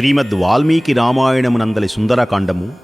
శ్రీమద్ వాల్మీకి రామాయణమునందలి సుందరకాండము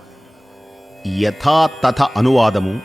యథాతథ అనువాదము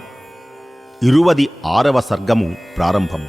ఇరువది ఆరవ సర్గము ప్రారంభము.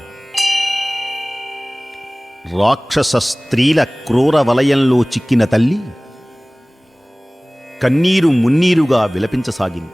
రాక్షస స్త్రీల క్రూర వలయంలో చిక్కిన తల్లి కన్నీరు మున్నీరుగా విలపించసాగింది.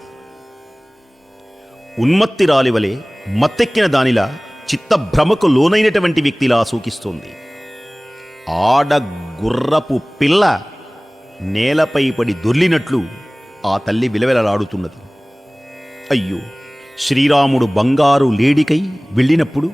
ఉన్మత్తిరాలి వలె మత్తెక్కిన దానిలా చిత్తభ్రమకు లోనైనటువంటి వ్యక్తిలా సూకిస్తోంది. ఆడ గుర్రపు పిల్ల నేలపై పడి దొర్లినట్లు ఆ తల్లి విలవెలలాడుతున్నది. అయ్యో శ్రీరాముడు బంగారు లేడికై వెళ్ళినప్పుడు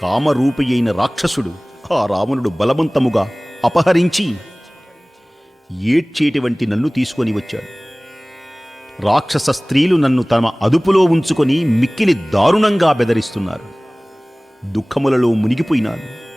కామరూపి అయిన రాక్షసుడు ఆ రావణుడు బలవంతముగా అపహరించి ఏడ్చేటువంటి నన్ను తీసుకొని వచ్చాడు. రాక్షస స్త్రీలు నన్ను తమ అదుపులో ఉంచుకొని మిక్కిలి దారుణంగా బెదరిస్తున్నారు. దుఃఖములలో మునిగిపోయినాను.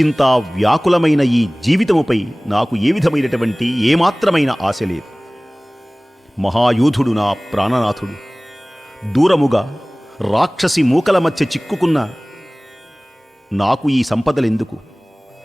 చింతా వ్యాకులమైన ఈ జీవితముపై నాకు ఏ విధమైనటువంటి ఏమాత్రమైన ఆశ లేదు. మహాయూధుడు నా ప్రాణనాథుడు. దూరముగా రాక్షసి మూకల మధ్య చిక్కుకున్న నాకు ఈ సంపదలెందుకు?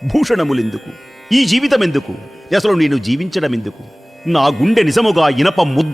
భూషణములెందుకు? ఈ జీవితం ఎందుకు అసలు నేను జీవించడం ఎందుకు నా గుండె నిజముగా ఇనప ముద్ద.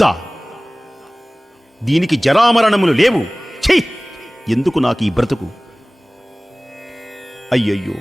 దీనికి జరామరణములు లేవు. ఛీ! ఎందుకు నాకు ఈ బ్రతుకు? అయ్యయ్యో!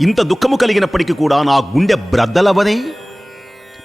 ఇంత దుఃఖము కలిగినప్పటికీ కూడా నా గుండె బ్రద్దలవదే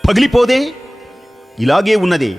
పగిలిపోదే. ఇలాగే ఉన్నదే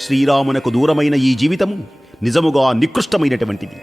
శ్రీరామునకు దూరమైన ఈ జీవితము నిజముగా నికృష్టమైనటువంటిది.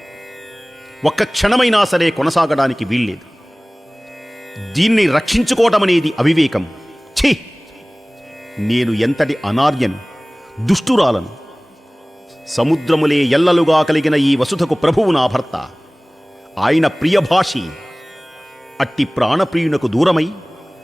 ఒక్క క్షణమైనా సరే కొనసాగడానికి వీల్లేదు. దీన్ని రక్షించుకోవటం అనేది అవివేకం. ఛీ! నేను ఎంతటి అనార్యను దుష్టురాలను సముద్రములే ఎల్లలుగా కలిగిన ఈ వసుధకు ప్రభువు నా భర్త. ఆయన ప్రియభాషి. అట్టి ప్రాణప్రియునకు దూరమై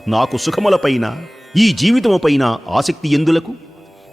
నాకు సుఖములపైన ఈ జీవితముపైన ఆసక్తి ఎందులకు?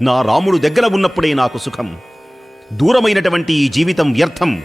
నా రాముడు దగ్గర ఉన్నప్పుడే నాకు సుఖం. దూరమైనటువంటి ఈ జీవితం వ్యర్థం.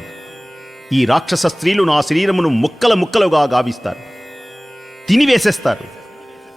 ఈ రాక్షస స్త్రీలు నా శరీరమును ముక్కల ముక్కలుగా గావిస్తారు. తినివేసేస్తారు.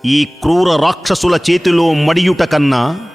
ఈ క్రూర రాక్షసుల చేతిలో మడియుట కన్నా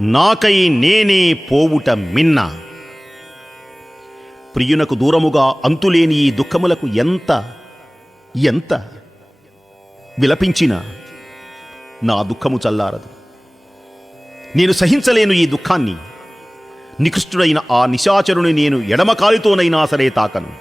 నాకై నేనే పోవుట మిన్న. ప్రియునకు దూరముగా అంతులేని ఈ దుఃఖములకు ఎంత ఎంత విలపించినా నా దుఃఖము చల్లారదు. నేను సహించలేను ఈ దుఃఖాన్ని. నికృష్టుడైన ఆ నిశాచరుని నేను ఎడమకాలితోనైనా సరే తాకను.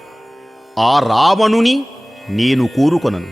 ఆ రావణుని నేను కూరుకొనను.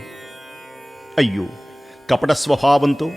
అయ్యో కపట స్వభావంతో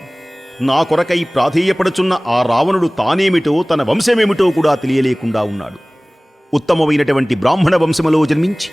నా కొరకై ప్రాధేయపడుచున్న ఆ రావణుడు తానేమిటో తన వంశమేమిటో కూడా తెలియలేకుండా ఉన్నాడు. ఉత్తమమైనటువంటి బ్రాహ్మణ వంశములో జన్మించి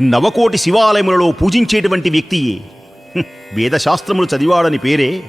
నవకోటి శివాలయములలో పూజించేటువంటి వ్యక్తియే. వేదశాస్త్రములు చదివాడని పేరే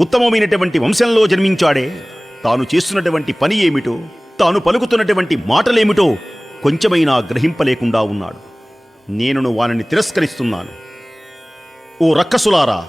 ఉత్తమమైనటువంటి వంశంలో జన్మించాడే. తాను చేస్తున్నటువంటి పని ఏమిటో తాను పలుకుతున్నటువంటి మాటలేమిటో కొంచెమైనా గ్రహింపలేకుండా ఉన్నాడు. నేను వానిని తిరస్కరిస్తున్నాను. ఓ రక్కసులారా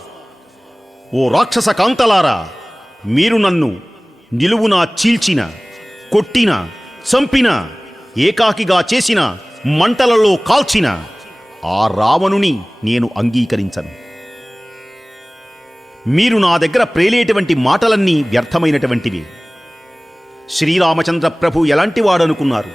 ఓ రాక్షస కాంతలారా మీరు నన్ను నిలువునా చీల్చిన కొట్టిన చంపిన ఏకాకిగా చేసిన మంటలలో కాల్చిన ఆ రావణుని నేను అంగీకరించను. మీరు నా దగ్గర ప్రేలేటువంటి మాటలన్నీ వ్యర్థమైనటువంటివి. శ్రీరామచంద్ర ప్రభు ఎలాంటి వాడనుకున్నారు?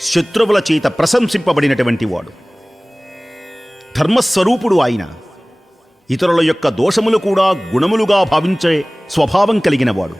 శత్రువుల చేత ప్రశంసింపబడినటువంటి వాడు. ధర్మస్వరూపుడు ఆయన. ఇతరుల యొక్క దోషములు కూడా గుణములుగా భావించే స్వభావం కలిగినవాడు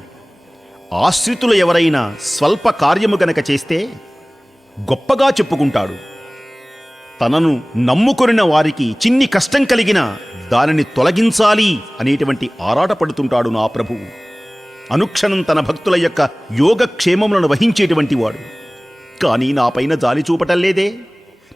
ఆశ్రితులు ఎవరైనా స్వల్ప కార్యము గనక చేస్తే గొప్పగా చెప్పుకుంటాడు. తనను నమ్ముకొనిన వారికి చిన్ని కష్టం కలిగిన దానిని తొలగించాలి అనేటువంటి ఆరాటపడుతుంటాడు నా ప్రభువు అనుక్షణం తన భక్తుల యొక్క యోగక్షేమములను వహించేటువంటి వాడు. కానీ నాపైన జాలి చూపటం లేదే.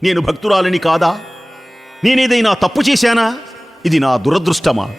నేను భక్తురాలిని కాదా? నేనేదైనా తప్పు చేశానా? ఇది నా దురదృష్టమా?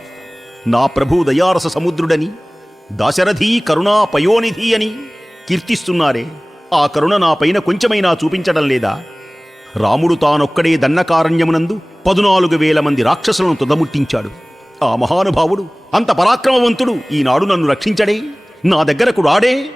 నా ప్రభు దయారస సముద్రుడని దాశరథీ కరుణా పయోనిధి అని కీర్తిస్తున్నారే. ఆ కరుణ నాపైన కొంచెమైనా చూపించడం లేదా? రాముడు తానొక్కడే దన్నకారణ్యమునందు పదునాలుగు వేల మంది రాక్షసులను తుదముట్టించాడు. ఆ మహానుభావుడు అంత పరాక్రమవంతుడు ఈనాడు నన్ను రక్షించడే? నా దగ్గరకు రాడే?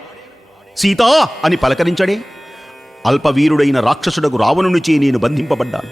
సీతా! అని పలకరించడే? అల్పవీరుడైన రాక్షసుడకు రావణునిచే నేను బంధింపబడ్డాను.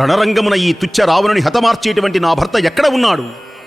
రణరంగమున ఈ తుచ్చ రావణుని హతమార్చేటువంటి నా భర్త ఎక్కడ ఉన్నాడు?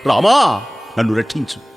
రామా! నన్ను రక్షించు.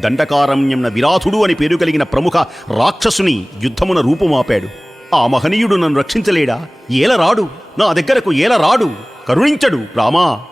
దండకారణ్యంన విరాధుడు అని పేరు కలిగిన ప్రముఖ రాక్షసుని యుద్ధమున రూపుమాపాడు. ఆ మహనీయుడు నన్ను రక్షించలేడా? ఏల రాడు నా దగ్గరకు ఏల రాడు కరుణించడు రామా.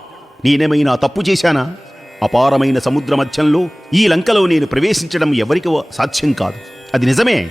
నేనేమైనా తప్పు చేశానా? అపారమైన సముద్ర మధ్యంలో ఈ లంకలో నేను ప్రవేశించడం ఎవరికి సాధ్యం కాదు. అది నిజమే.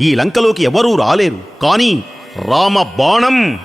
ఈ లంకలోకి ఎవరూ రాలేరు. కానీ రామ బాణం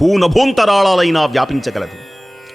భూనభోంతరాళాలైనా వ్యాపించగలదు.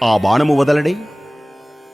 ఆ బాణము వదలడే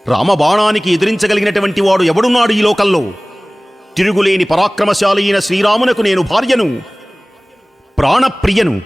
రామబాణానికి ఎదిరించగలిగినటువంటి వాడు ఎవడున్నాడు ఈ లోకంలో? తిరుగులేని పరాక్రమశాలి అయిన శ్రీరామునకు నేను భార్యను ప్రాణప్రియను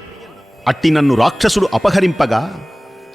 అట్టి నన్ను రాక్షసుడు అపహరింపగా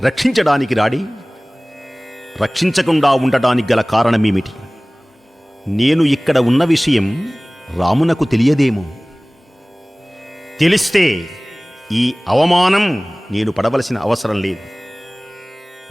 రక్షించడానికి రాడి రక్షించకుండా ఉండటానికి గల కారణమేమిటి? నేను ఇక్కడ ఉన్న విషయం రామునకు తెలియదేమో. తెలిస్తే ఈ అవమానం నేను పడవలసిన అవసరం లేదు.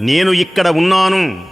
నేను ఇక్కడ ఉన్నాను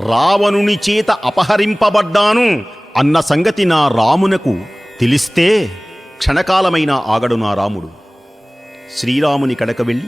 రావణుని చేత అపహరింపబడ్డాను అన్న సంగతి నా రామునకు తెలిస్తే క్షణకాలమైన ఆగడు నా రాముడు. శ్రీరాముని కడక వెళ్ళి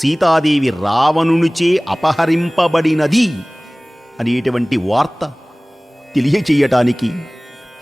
సీతాదేవి రావణునిచే అపహరింపబడినది అనేటువంటి వార్త తెలియచేయటానికి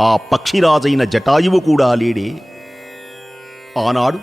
ఆ పక్షిరాజైన జటాయువు కూడా లేడే. ఆనాడు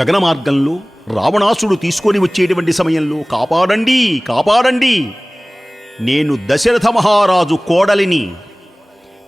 గగన మార్గంలో రావణాసుడు తీసుకొని వచ్చేటువంటి సమయంలో కాపాడండి కాపాడండి నేను దశరథ మహారాజు కోడలిని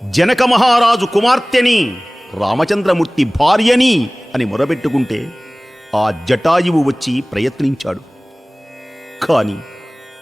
జనక మహారాజు కుమార్తెని రామచంద్రమూర్తి భార్యని అని మొరబెట్టుకుంటే ఆ జటాయువు వచ్చి ప్రయత్నించాడు. కాని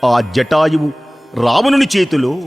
ఆ జటాయువు రావణుని చేతిలో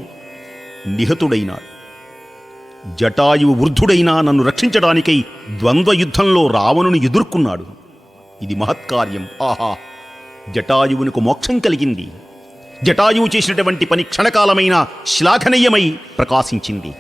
నిహతుడైనాడు. జటాయువు వృద్ధుడైనా నన్ను రక్షించడానికై ద్వంద్వ యుద్ధంలో రావణుని ఎదుర్కొన్నాడు. ఇది మహత్కార్యం. ఆహా! జటాయువునకు మోక్షం కలిగింది. జటాయువు చేసినటువంటి పని క్షణకాలమైన శ్లాఘనీయమై ప్రకాశించింది.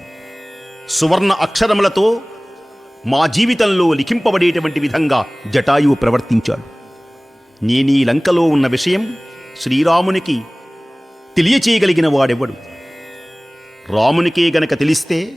సువర్ణ అక్షరములతో మా జీవితంలో లిఖింపబడేటువంటి విధంగా జటాయువు ప్రవర్తించాడు. నేనీ లంకలో ఉన్న విషయం శ్రీరామునికి తెలియచేయగలిగిన వాడెవడు? రామునికే గనక తెలిస్తే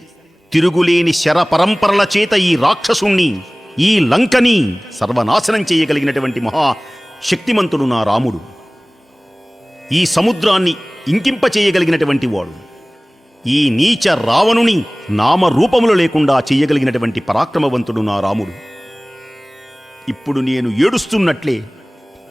తిరుగులేని శర పరంపరల చేత ఈ రాక్షసుణ్ణి ఈ లంకని సర్వనాశనం చేయగలిగినటువంటి మహా శక్తిమంతుడు నా రాముడు. ఈ సముద్రాన్ని ఇంకింపచేయగలిగినటువంటి వాడు. ఈ నీచ రావణుని నామరూపములు లేకుండా చేయగలిగినటువంటి పరాక్రమవంతుడు నా రాముడు. ఇప్పుడు నేను ఏడుస్తున్నట్లే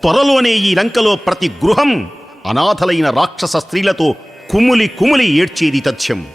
త్వరలోనే ఈ లంకలో ప్రతి గృహం అనాథలైన రాక్షస స్త్రీలతో కుములి కుములి ఏడ్చేది తథ్యం.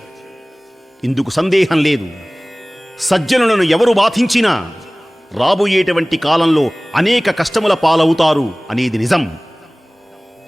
ఇందుకు సందేహం లేదు. సజ్జనులను ఎవరు బాధించినా రాబోయేటువంటి కాలంలో అనేక కష్టముల పాలవుతారు అనేది నిజం.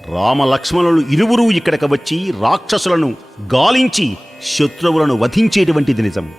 రామలక్ష్మణులు ఇరువురూ ఇక్కడికి వచ్చి రాక్షసులను గాలించి శత్రువులను వధించేటువంటిది నిజం.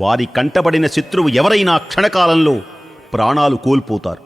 వారి కంటబడిన శత్రువు ఎవరైనా క్షణకాలంలో ప్రాణాలు కోల్పోతారు.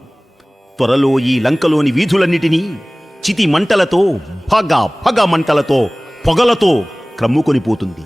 త్వరలో ఈ లంకలోని వీధులన్నిటినీ చితి మంటలతో భగ భగ మంటలతో పొగలతో క్రమ్ముకొనిపోతుంది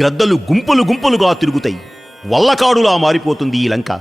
గ్రద్దలు గుంపులు గుంపులుగా తిరుగుతాయి. వల్లకాడులా మారిపోతుంది ఈ లంక.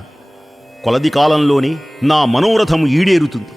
కొలది కాలంలోనే నా మనోరథం ఈడేరుతుంది.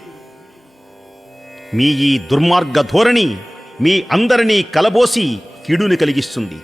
మీ ఈ దుర్మార్గ ధోరణి మీ అందరినీ కలబోసి కీడుని కలిగిస్తుంది.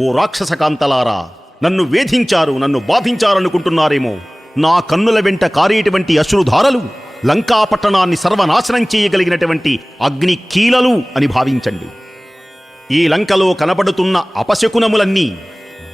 ఓ రాక్షస కాంతలారా నన్ను వేధించారు నన్ను బాధించారనుకుంటున్నారేమో. నా కన్నుల వెంట కారేటువంటి అశ్రుధారలు లంకా పట్టణాన్ని సర్వనాశనం చేయగలిగినటువంటి అగ్ని కీలలు అని భావించండి. ఈ లంకలో కనబడుతున్న అపశకునములన్నీ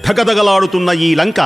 ధగధగలాడుతున్న ఈ లంక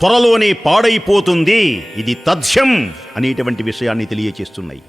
త్వరలోనే పాడైపోతుంది ఇది తథ్యం అనేటువంటి విషయాన్ని తెలియచేస్తున్నాయి.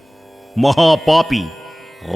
మహాపాపి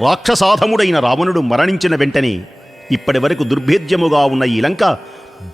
రాక్షసాధముడైన రావణుడు మరణించిన వెంటనే ఇప్పటి వరకు దుర్భేద్యముగా ఉన్న ఈ లంక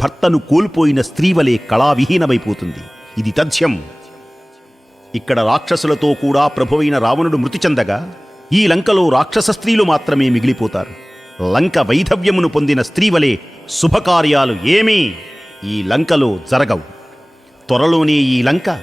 భర్తను కోల్పోయిన స్త్రీవలే కళావిహీనమైపోతుంది. ఇది తథ్యం. ఇక్కడ రాక్షసులతో కూడా ప్రభువైన రావణుడు మృతి చెందగా ఈ లంకలో రాక్షస స్త్రీలు మాత్రమే మిగిలిపోతారు. లంక వైధవ్యమును పొందిన స్త్రీవలే శుభకార్యాలు ఏమీ ఈ లంకలో జరగవు. త్వరలోనే ఈ లంక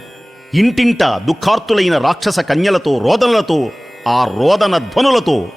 ఇంటింట దుఃఖార్తులైన రాక్షస కన్యలతో రోదనలతో ఆ రోదన ధ్వనులతో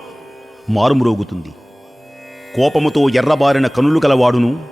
మారుమ్రోగుతుంది. కోపముతో ఎర్రబారిన కనులు కలవాడును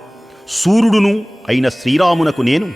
సూర్యుడును అయిన శ్రీరామునకు నేను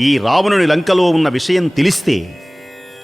ఈ రావణుని లంకలో ఉన్న విషయం తెలిస్తే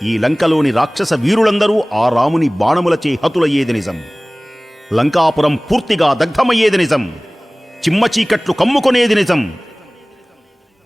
ఈ లంకలోని రాక్షస వీరులందరూ ఆ రాముని బాణములచే హతులయ్యేది నిజం. లంకాపురం పూర్తిగా దగ్ధమయ్యేది నిజం. చిమ్మచీకట్లు కమ్ముకొనేది నిజం.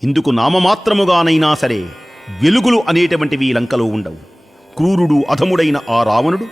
ఇందుకు నామమాత్రముగానైనా సరే వెలుగులు అనేటువంటివి లంకలో ఉండవు. క్రూరుడు అధముడైన ఆ రావణుడు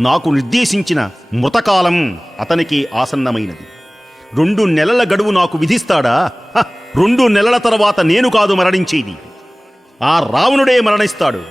నాకు నిర్దేశించిన మృతకాలం అతనికి ఆసన్నమైనది. రెండు నెలల గడువు నాకు విధిస్తాడా? రెండు నెలల తర్వాత నేను కాదు మరణించేది. ఆ రావణుడే మరణిస్తాడు.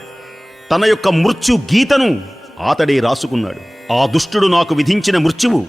తన యొక్క మృత్యు గీతను అతడే రాసుకున్నాడు. ఆ దుష్టుడు నాకు విధించిన మృత్యువు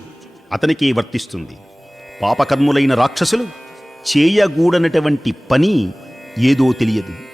అతనికి వర్తిస్తుంది. పాపకర్ములైన రాక్షసులు చేయగూడనటువంటి పని ఏదో తెలియదు.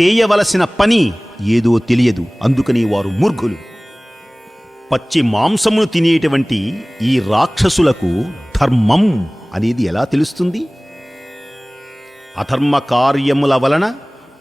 చేయవలసిన పని ఏదో తెలియదు. అందుకని వారు మూర్ఖులు. పచ్చి మాంసమును తినేటువంటి ఈ రాక్షసులకు ధర్మం అనేది ఎలా తెలుస్తుంది? అధర్మ కార్యముల వలన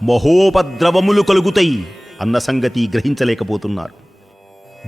మహోపద్రవములు కలుగుతాయి అన్న సంగతి గ్రహించలేకపోతున్నారు.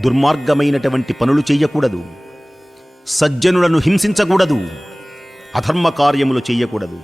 దుర్మార్గమైనటువంటి పనులు చేయకూడదు. సజ్జనులను హింసించకూడదు. అధర్మ కార్యములు చేయకూడదు.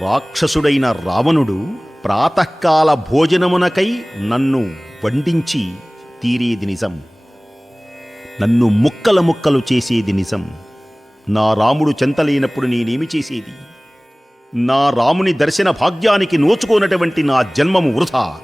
రాక్షసుడైన రావణుడు ప్రాతకాల భోజనమునకై నన్ను వండించి తీరేది నిజం. నన్ను ముక్కల ముక్కలు చేసేది నిజం. నా రాముడు చెంతలేనప్పుడు నేనేమి చేసేది? నా రాముని దర్శన భాగ్యానికి నోచుకోనటువంటి నా జన్మము వృధా.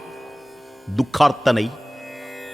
దుఃఖార్తనై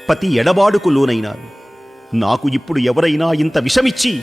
పతి ఎడబాడుకు లోనైనాను. నాకు ఇప్పుడు ఎవరైనా ఇంత విషమిచ్చి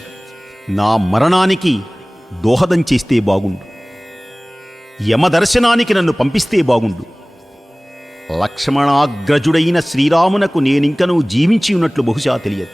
నా మరణానికి దోహదం చేస్తే బాగుండు. యమదర్శనానికి నన్ను పంపిస్తే బాగుండు. లక్ష్మణాగ్రజుడైన శ్రీరామునకు నేనింకనూ జీవించి ఉన్నట్లు బహుశా తెలియదు.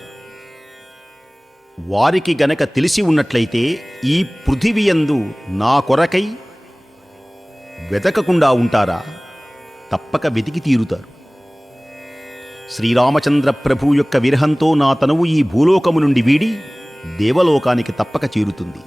వారికి గనక తెలిసి ఉన్నట్లయితే ఈ పృథివియందు నా కొరకై వెతకకుండా ఉంటారా? తప్పక వెతికి తీరుతారు. శ్రీరామచంద్ర ప్రభు యొక్క విరహంతో నా తనువు ఈ భూలోకము నుండి వీడి దేవలోకానికి తప్పక చేరుతుంది.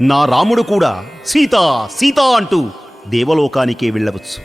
నా రాముడు కూడా సీతా సీతా అంటూ దేవలోకానికే వెళ్ళవచ్చు.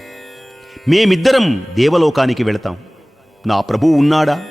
మేమిద్దరం దేవలోకానికి వెళతాం. నా ప్రభువు ఉన్నాడా?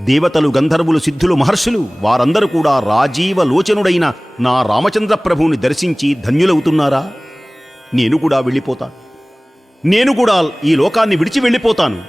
దేవతలు గంధర్వులు సిద్ధులు మహర్షులు వారందరూ కూడా రాజీవ లోచనుడైన నా రామచంద్ర ప్రభువుని దర్శించి ధన్యులవుతున్నారా? నేను కూడా వెళ్ళిపోతాను. నేను కూడా ఈ లోకాన్ని విడిచి వెళ్ళిపోతాను.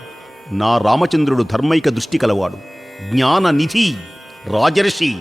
నా రామచంద్రుడు ధర్మైక దృష్టి కలవాడు. జ్ఞాన నిధి రాజర్షి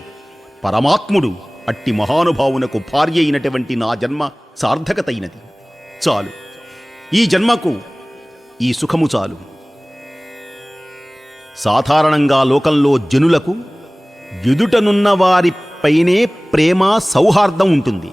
పరమాత్ముడు. అట్టి మహానుభావునకు భార్య అయినటువంటి నా జన్మ సార్థకతైనది. చాలు. ఈ జన్మకు ఈ సుఖము చాలు. సాధారణంగా లోకంలో జనులకు ఎదుటనున్న వారిపైనే ప్రేమ సౌహార్దం ఉంటుంది.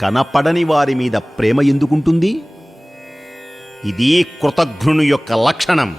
కనపడని వారి మీద ప్రేమ ఎందుకుంటుంది? ఇది కృతఘ్నుని యొక్క లక్షణం.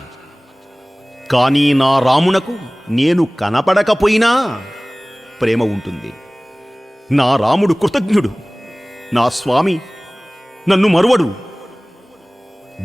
కానీ నా రామునకు నేను కనపడకపోయినా ప్రేమ ఉంటుంది. నా రాముడు కృతజ్ఞుడు. నా స్వామి నన్ను మరువడు.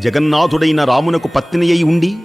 జగన్నాథుడైన రామునకు పత్ని అయి ఉండి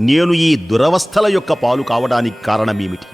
నేను ఈ దురవస్థల యొక్క పాలు కావడానికి కారణమేమిటి?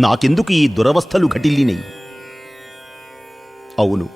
నాకెందుకు ఈ దురవస్థలు ఘటిల్లినయి అవును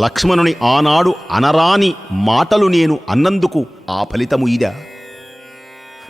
లక్ష్మణుని ఆనాడు అనరాని మాటలు నేను అన్నందుకు ఆ ఫలితము ఇదా?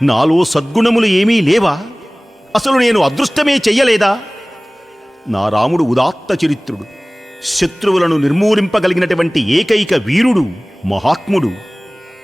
నాలో సద్గుణములు ఏమీ లేవా? అసలు నేను అదృష్టమే చెయ్యలేదా? నా రాముడు ఉదాత్త చరిత్రుడు శత్రువులను నిర్మూలింపగలిగినటువంటి ఏకైక వీరుడు మహాత్ముడు.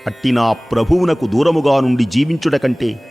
అట్టి నా ప్రభువునకు దూరముగా నుండి జీవించుట కంటే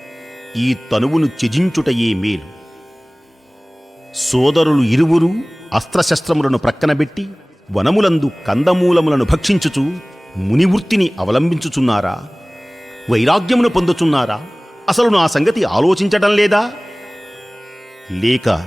ఈ తనువును త్యజించుటయే మేలు. సోదరులు ఇరువురు అస్త్రశస్త్రములను ప్రక్కనబెట్టి వనములందు కందమూలములను భక్షించుచు మునివృత్తిని అవలంబించుచున్నారా? వైరాగ్యమును పొందుచున్నారా? అసలు నా సంగతి ఆలోచించటం లేదా? లేక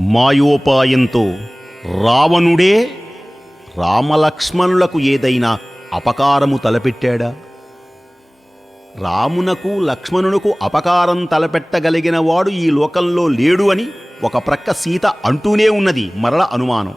మాయోపాయంతో రావణుడే రామలక్ష్మణులకు ఏదైనా అపకారము తలపెట్టాడా? రామునకు లక్ష్మణునకు అపకారం తలపెట్టగలిగిన వాడు ఈ లోకంలో లేడు అని ఒక ప్రక్క సీత అంటూనే ఉన్నది మరల అనుమానం.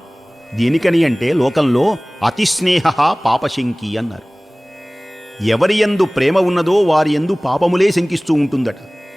దేనికని అంటే లోకంలో అతిస్నేహ పాపశంకి అన్నారు. ఎవరి ఎందు ప్రేమ ఉన్నదో వారి యందు పాపములే శంకిస్తూ ఉంటుందట.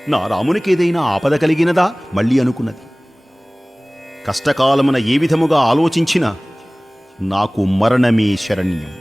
నా రామునికి ఏదైనా ఆపద కలిగినదా? మళ్ళీ అనుకున్నది. కష్టకాలమున ఏ విధముగా ఆలోచించినా నాకు మరణమే శరణ్యం.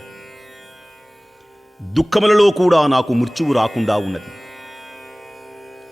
దుఃఖములలో కూడా నాకు మృత్యువు రాకుండా ఉన్నది.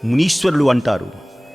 మునీశ్వరులు అంటారు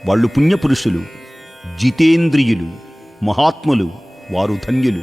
వాళ్ళు పుణ్యపురుషులు జితేంద్రియులు మహాత్ములు వారు ధన్యులు.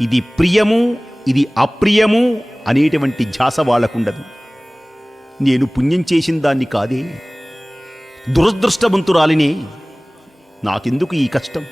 ఇది ప్రియము ఇది అప్రియము అనేటువంటి ఝాస వాళ్ళకుండదు. నేను పుణ్యం చేసిన దాన్ని కాదే. దురదృష్టవంతురాలినే నాకెందుకు ఈ కష్టం?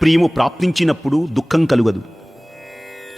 ప్రియము ప్రాప్తించినప్పుడు దుఃఖం కలుగదు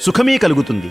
సుఖమే కలుగుతుంది.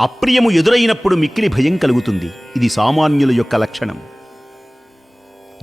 అప్రియము ఎదురైనప్పుడు మిక్కిలి భయం కలుగుతుంది. ఇది సామాన్యుల యొక్క లక్షణం.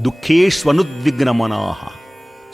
దుఃఖేష్వనుద్విగ్నమనాహ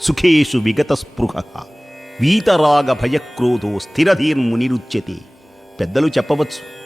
సుఖేషు విగత స్పృహ వీతరాగ భయక్రోధో స్థిరధీర్మునిరుచ్యతే. పెద్దలు చెప్పవచ్చు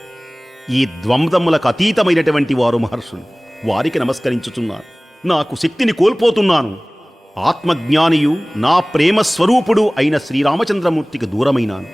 ఈ ద్వంద్వములకు అతీతమైనటువంటి వారు మహర్షులు. వారికి నమస్కరించుచున్నారు. నాకు శక్తిని కోల్పోతున్నాను. ఆత్మజ్ఞానియు నా ప్రేమ స్వరూపుడు అయిన శ్రీరామచంద్రమూర్తికి దూరమైనాను.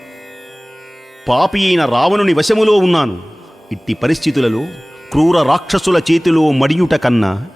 పాపి అయిన రావణుని వశములో ఉన్నాను. ఇట్టి పరిస్థితులలో క్రూర రాక్షసుల చేతిలో మడియుట కన్నా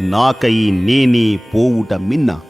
నాకై నేనే పోవుట మిన్న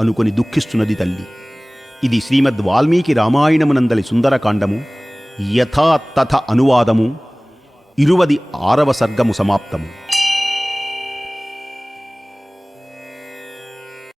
అనుకొని దుఃఖిస్తున్నది తల్లి. ఇది శ్రీమద్ వాల్మీకి రామాయణమునందలి సుందరకాండము యథాతథ అనువాదము ఇరువది ఆరవ సర్గము సమాప్తము.